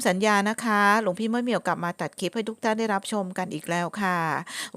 ำสัญญานะคะ หลวงพี่มะเหมี่ยวกลับมาตัดคลิปให้ทุกท่านได้รับชมกันอีกแล้วค่ะ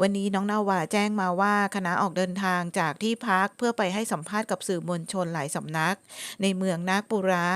วันนี้น้องนาวาแจ้งมาว่าคณะออกเดินทางจากที่พักเพื่อไปให้สัมภาษณ์กับสื่อมวลชนหลายสำนัก ในเมืองนาคปุระ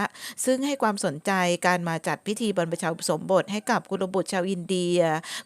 ซึ่งให้ความสนใจการมาจัดพิธีบรรพชาอุปสมบทให้กับกุลบุตรชาวอินเดีย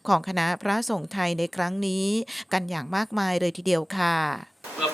ของคณะพระสงฆ์ไทยในครั้งนี้ กันอย่างมากมายเลยทีเดียวค่ะ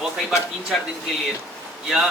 बहुत कई बार तीन चार दिन के लिए या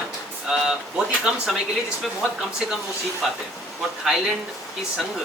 अ, बहुत ही कम समय के लिए जिसमें बहुत कम से कम वो सीख पाते हैं और थाईलैंड की संघ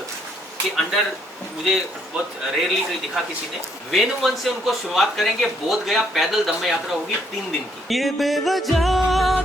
के अंडर मुझे बहुत रेयरली कहीं दिखा किसी ने वेनुवन से उनको शुरुआत करेंगे बोध गया पैदल दम्म यात्रा होगी तीन दिन की ये बेवजह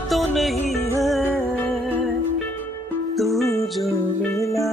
तो नहीं है तू जो मिला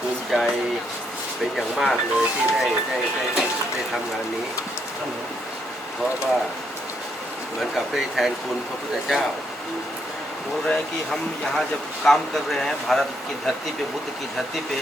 ภูมิใจเป็นอย่างมากเลยที่ได้ได้ได้ได้ทำงานนี้ เพราะว่าเหมือนกับได้แทนคุณพระพุทธเจ้า बोल रहे हैं कि हम यहाँ जब काम कर रहे हैं भारत की धरती पे बुद्ध की धरती पे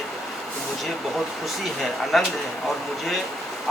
तो मुझे बहुत खुशी है आनंद है और मुझे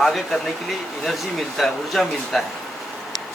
आगे करने के लिए एनर्जी मिलता है ऊर्जा मिलता है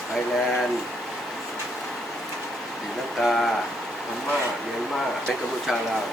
ไทยแลนด์ศรีลังกาพม่าเมียนมาเป็นกัมพูชาลาว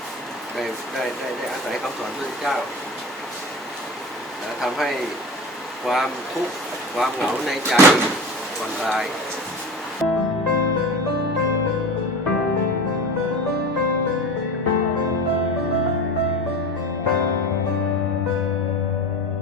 ได้ได้ได้ได้อาศัยคำสอนพระพุทธเจ้าและทำให้ความทุกข์ความเหงาในใจผ่อนคลาย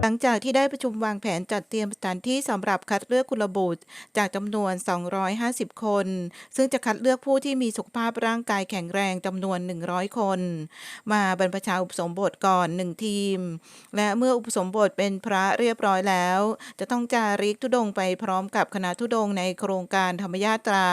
หลังจากที่ได้ประชุมวางแผนจัดเตรียมสถานที่สำหรับคัดเลือกกุลบุตรจากจำนวน 250 คน ซึ่งจะคัดเลือกผู้ที่มีสุขภาพร่างกายแข็งแรงจำนวน 100 คน มาบรรพชาอุปสมบทก่อน 1 ทีม และเมื่ออุปสมบทเป็นพระเรียบร้อยแล้ว จะต้องจาริกธุดงไปพร้อมกับคณะธุดงในโครงการธรรมยาตรา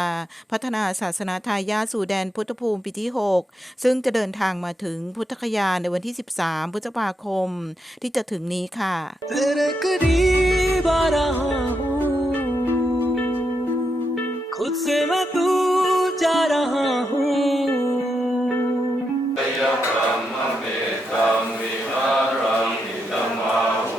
พัฒนาศาสนาทายาสู่แดนพุทธภูมิปีที่ 6 ซึ่งจะเดินทางมาถึงพุทธคยาในวันที่ 13 พฤษภาคม ที่จะถึงนี้ค่ะค่ะ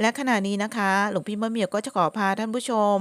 และขณะนี้นะคะ หลวงพี่มะเหมียวก็จะขอพาท่านผู้ชม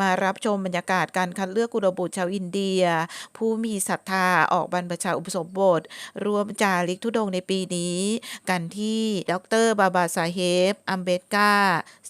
มารับชมบรรยากาศการคัดเลือกกุลบุตรชาวอินเดีย ผู้มีศรัทธาออกบรรพชาอุปสมบทรวมจาริกธุดงค์ในปีนี้ กันที่ดรบาบาซาเฮบอัมเบดกา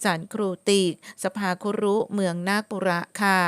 สันครูติก สภาคุรุเมืองนาคปุระค่ะ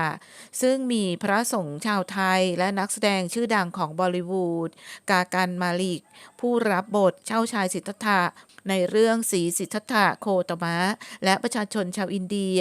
ซึ่งมีพระสงฆ์ชาวไทยและนักแสดงชื่อดังของบอลิวูดกากันมาลิก ผู้รับบทเช่าชายสิทธัตถะในเรื่องสีสิทธัตถะโคตมะและประชาชนชาวอินเดีย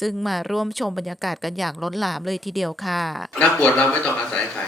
ซึ่งมาร่วมชมบรรยากาศกันอย่างล้นหลามเลยทีเดียวค่ะ นักบวชเราไม่ต้องอาศัยใคร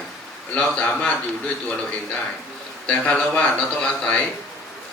เราสามารถอยู่ด้วยตัวเราเองได้ แต่คารวะเราต้องอาศัย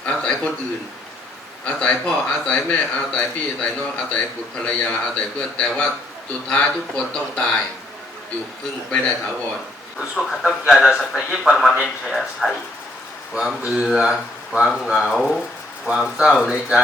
อาศัยคนอื่น อาศัยพ่ออาศัยแม่อาศัยพี่อาศัยน้องอาศัยบุตรภรรยาอาศัยเพื่อนแต่ว่าสุดท้ายทุกคนต้องตายอยู่พึ่งไม่ได้ถาวรความเบื่อความเหงา ความเศร้าในใจ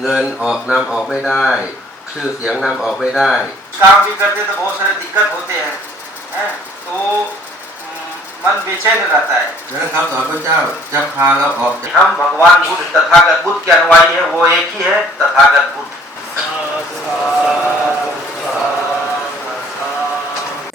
เงินออกนำออกไม่ได้ ชื่อเสียงนำออกไม่ได้ काम भी करते तो बहुत सारे दिक्कत होते हैं हैं तो हम्म, मन बेचैन रहता है ดังนั้นคำสอนพระเจ้าจะพาเราออกจาก हम भगवान बुद्ध तथागत बुद्ध के अनुयायी है वो एक ही है तथागत बुद्ध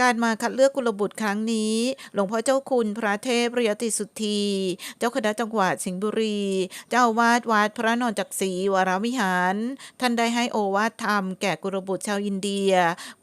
การมาคัดเลือกกุลบุตรครั้งนี้ หลวงพ่อเจ้าคุณพระเทพระยติสุทธี เจ้าคณะจังหวัดสิงห์บุรี เจ้าอาวาดวัดพระนอนจักรีวรวิหาร ท่านได้ให้โอวาทธรรมแก่กุลบุตรชาวอินเดีย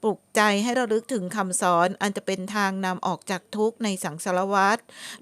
ปลุกใจให้ระลึกถึงคำสอนอันจะเป็นทางนำออกจากทุกข์ในสังสารวัฏ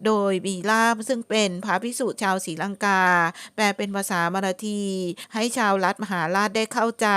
โดยมีลาบซึ่งเป็นพระพิสุชาวศรีลังกา แปลเป็นภาษามราที ให้ชาวรัฐมหาราชได้เข้าใจ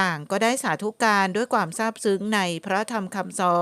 ต่างก็ได้สาธุการด้วยความซาบซึ้งในพระธรรมคำสอน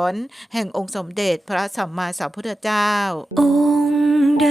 แห่งองค์สมเด็จพระสัมมาสัมพุทธเจ้า องค์ใด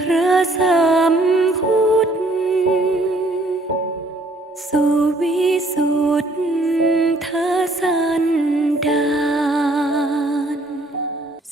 พระสัมพุทธ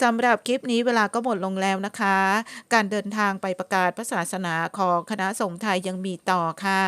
สำหรับคลิปนี้เวลาก็หมดลงแล้วนะคะ การเดินทางไปประกาศพระศาสนาของคณะสงฆ์ไทยยังมีต่อค่ะ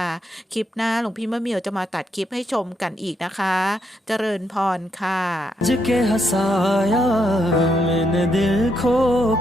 คลิปหน้าหลวงพี่มะเหมียวจะมาตัดคลิปให้ชมกันอีกนะคะ เจริญพรค่ะ आज के हंसाया मैंने दिल खो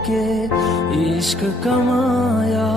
के इश्क कमाया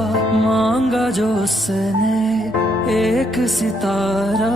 मांगा जो उसने एक सितारा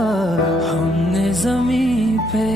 हमने जमी पे